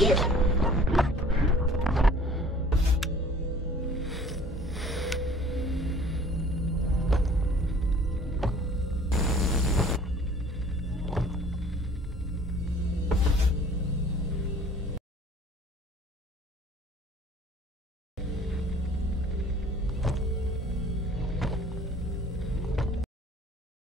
Yeah.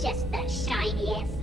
just the shiniest.